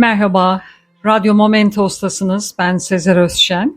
Merhaba, Radyo Momentos'tasınız. Ben Sezer Özşen.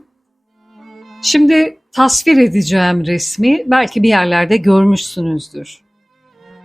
Şimdi tasvir edeceğim resmi belki bir yerlerde görmüşsünüzdür.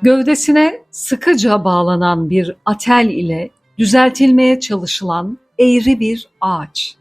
Gövdesine sıkıca bağlanan bir atel ile düzeltilmeye çalışılan eğri bir ağaç.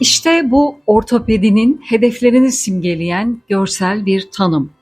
İşte bu ortopedinin hedeflerini simgeleyen görsel bir tanım.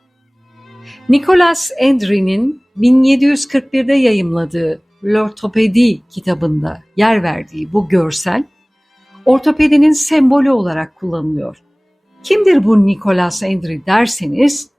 Nicholas Endry'nin 1741'de yayımladığı L'Orthopedi kitabında yer verdiği bu görsel, ortopedinin sembolü olarak kullanılıyor. Kimdir bu Nicolas Endry derseniz,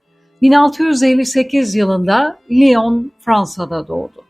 1658 yılında Lyon, Fransa'da doğdu.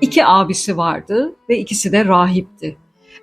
İki abisi vardı ve ikisi de rahipti.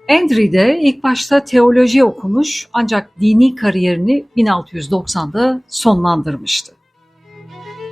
Endry de ilk başta teoloji okumuş ancak dini kariyerini 1690'da sonlandırmıştı.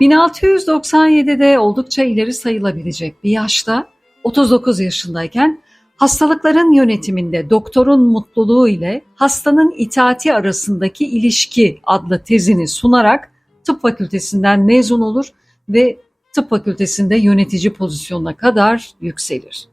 1697'de oldukça ileri sayılabilecek bir yaşta 39 yaşındayken hastalıkların yönetiminde doktorun mutluluğu ile hastanın itaati arasındaki ilişki adlı tezini sunarak tıp fakültesinden mezun olur ve tıp fakültesinde yönetici pozisyonuna kadar yükselir.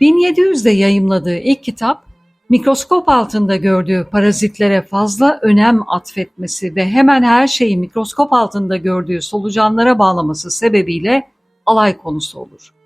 1700'de yayımladığı ilk kitap mikroskop altında gördüğü parazitlere fazla önem atfetmesi ve hemen her şeyi mikroskop altında gördüğü solucanlara bağlaması sebebiyle alay konusu olur.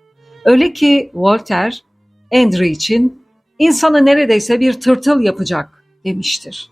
Öyle ki Voltaire, Andrew için insanı neredeyse bir tırtıl yapacak demiştir.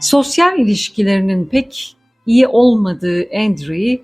Sosyal ilişkilerinin pek iyi olmadığı Andrew,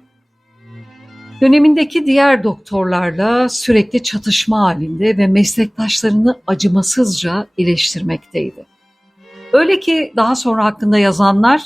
dönemindeki diğer doktorlarla sürekli çatışma halinde ve meslektaşlarını acımasızca eleştirmekteydi. Öyle ki daha sonra hakkında yazanlar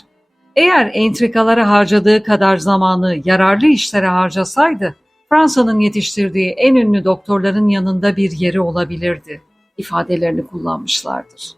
eğer entrikalara harcadığı kadar zamanı yararlı işlere harcasaydı Fransa'nın yetiştirdiği en ünlü doktorların yanında bir yeri olabilirdi ifadelerini kullanmışlardır.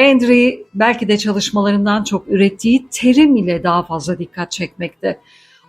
Andrew belki de çalışmalarından çok ürettiği terim ile daha fazla dikkat çekmekte.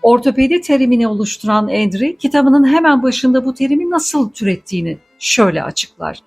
Ortopedi terimini oluşturan Andrew kitabının hemen başında bu terimi nasıl türettiğini şöyle açıklar.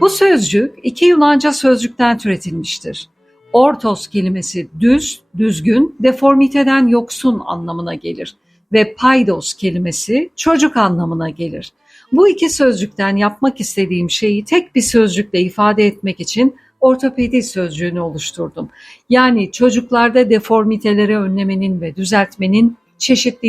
Bu sözcük iki Yunanca sözcükten türetilmiştir. Ortos kelimesi düz, düzgün, deformiteden yoksun anlamına gelir ve paydos kelimesi çocuk anlamına gelir. Bu iki sözcükten yapmak istediğim şeyi tek bir sözcükle ifade etmek için ortopedi sözcüğünü oluşturdum. Yani çocuklarda deformiteleri önlemenin ve düzeltmenin çeşitli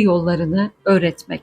yollarını öğretmek.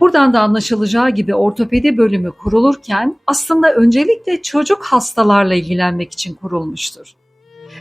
Buradan da anlaşılacağı gibi ortopedi bölümü kurulurken aslında öncelikle çocuk hastalarla ilgilenmek için kurulmuştur.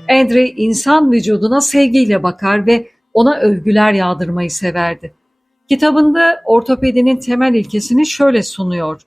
Andre insan vücuduna sevgiyle bakar ve ona övgüler yağdırmayı severdi. Kitabında ortopedinin temel ilkesini şöyle sunuyor.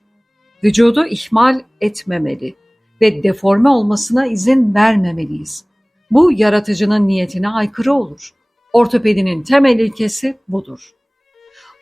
Vücudu ihmal etmemeli ve deforme olmasına izin vermemeliyiz. Bu yaratıcının niyetine aykırı olur. Ortopedinin temel ilkesi budur.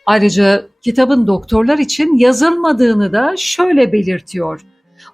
Ayrıca kitabın doktorlar için yazılmadığını da şöyle belirtiyor.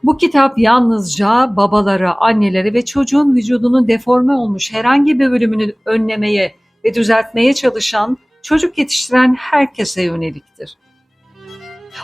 Bu kitap yalnızca babalara, annelere ve çocuğun vücudunun deforme olmuş herhangi bir bölümünü önlemeye ve düzeltmeye çalışan, çocuk yetiştiren herkese yöneliktir.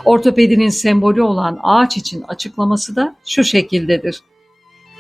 Ortopedinin sembolü olan ağaç için açıklaması da şu şekildedir.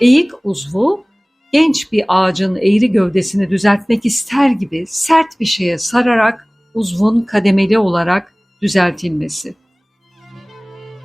Eğik uzvu genç bir ağacın eğri gövdesini düzeltmek ister gibi sert bir şeye sararak uzvun kademeli olarak düzeltilmesi.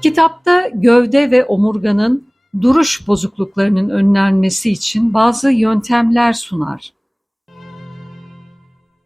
Kitapta gövde ve omurganın duruş bozukluklarının önlenmesi için bazı yöntemler sunar.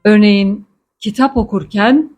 Örneğin kitap okurken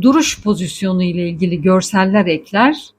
duruş pozisyonu ile ilgili görseller ekler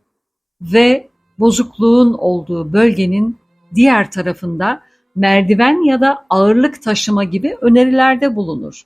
ve bozukluğun olduğu bölgenin diğer tarafında merdiven ya da ağırlık taşıma gibi önerilerde bulunur.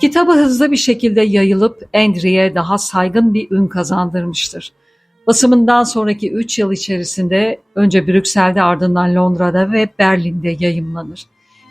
Kitabı hızlı bir şekilde yayılıp Andrew'e daha saygın bir ün kazandırmıştır. Basımından sonraki 3 yıl içerisinde önce Brüksel'de ardından Londra'da ve Berlin'de yayımlanır.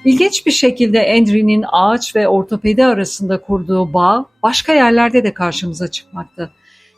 İlginç bir şekilde Andrew'nin ağaç ve ortopedi arasında kurduğu bağ başka yerlerde de karşımıza çıkmakta.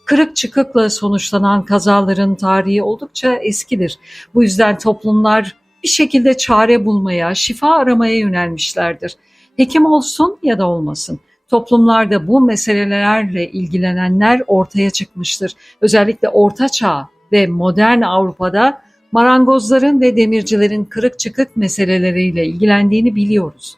Kırık çıkıkla sonuçlanan kazaların tarihi oldukça eskidir. Bu yüzden toplumlar bir şekilde çare bulmaya, şifa aramaya yönelmişlerdir. Hekim olsun ya da olmasın. Toplumlarda bu meselelerle ilgilenenler ortaya çıkmıştır. Özellikle Orta Çağ ve modern Avrupa'da marangozların ve demircilerin kırık çıkık meseleleriyle ilgilendiğini biliyoruz.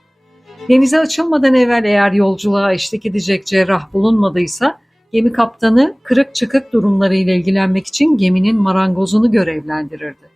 Denize açılmadan evvel eğer yolculuğa eşlik edecek cerrah bulunmadıysa gemi kaptanı kırık çıkık durumlarıyla ilgilenmek için geminin marangozunu görevlendirirdi.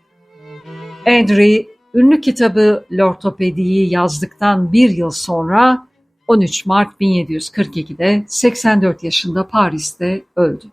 Andrew, ünlü kitabı Lortopedi'yi yazdıktan bir yıl sonra 13 Mart 1742'de 84 yaşında Paris'te öldü.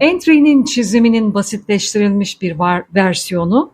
Entry'nin çiziminin basitleştirilmiş bir var- versiyonu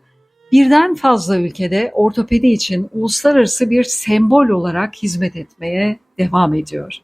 birden fazla ülkede ortopedi için uluslararası bir sembol olarak hizmet etmeye devam ediyor.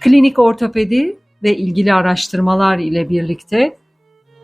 Klinik ortopedi ve ilgili araştırmalar ile birlikte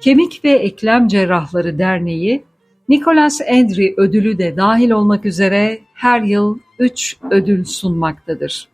Kemik ve Eklem Cerrahları Derneği Nicholas Andrew ödülü de dahil olmak üzere her yıl 3 ödül sunmaktadır.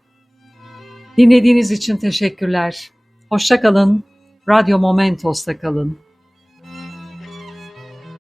Dinlediğiniz için teşekkürler. Hoşça kalın. Radyo Momentos'ta kalın.